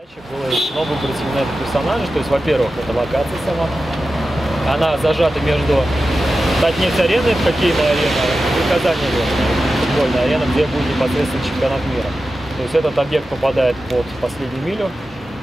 Задача было снова выбрать именно этого персонажа. То есть, во-первых, это локация сама. Она зажата между Татнец-ареной, хоккейная арена, и Казань-арена, футбольная арена, где будет непосредственно чемпионат мира. То есть этот объект попадает под последнюю милю,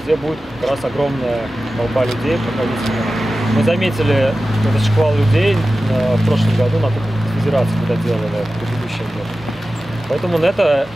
где будет как раз огромная толпа людей проходить мимо. Мы заметили этот шквал людей э, в прошлом году на Кубке Федерации, когда делали предыдущий объект. Поэтому это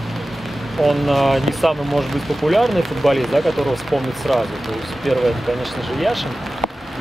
он э, не самый, может быть, популярный футболист, да, которого вспомнить сразу. То есть первый это, конечно же, Яшин,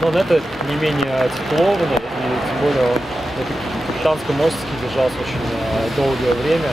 но он это не менее титулованный, и тем более он на капитанском мостике держался очень э, долгое время.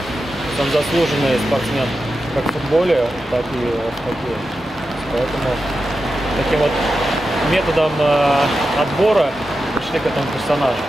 Он заслуженный спортсмен как в футболе, так и в хоккее. Поэтому таким вот методом э, отбора пришли к этому персонажу.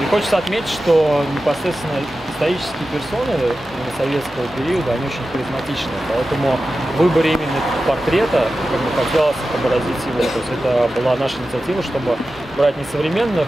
И хочется отметить, что непосредственно исторические персоны именно советского периода, они очень харизматичны. Поэтому в выборе именно портрета как бы, хотелось отобразить его. То есть это была наша инициатива, чтобы брать не современных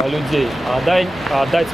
а, людей, а отдать, а отдать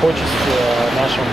почесть э, нашим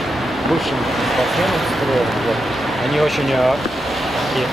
бывшим спортсменам строя. Вот. Они очень такие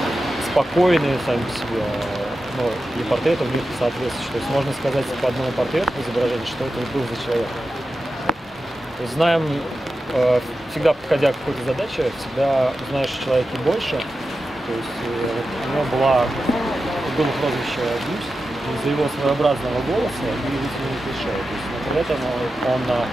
спокойные сами по себе, ну, и портреты в них соответствуют. То есть можно сказать по одному портрету изображению, что это был за человек. Знаем, э, всегда подходя к какой-то задаче, всегда узнаешь о человеке больше. То есть э, у него была, было прозвище Гусь из-за его своеобразного голоса и удивительной клише. То есть, при этом он э,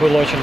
был очень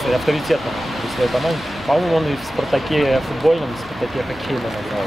сказать, авторитетным в своей команде. По-моему, он и в «Спартаке» футбольном, и в «Спартаке» хоккейном играл.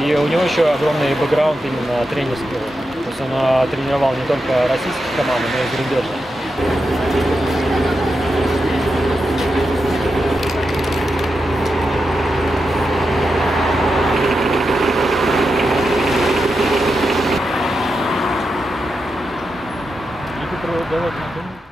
И у него еще огромный бэкграунд именно тренерский. То есть он тренировал не только российские команды, но и зарубежные. Aku perlu belok na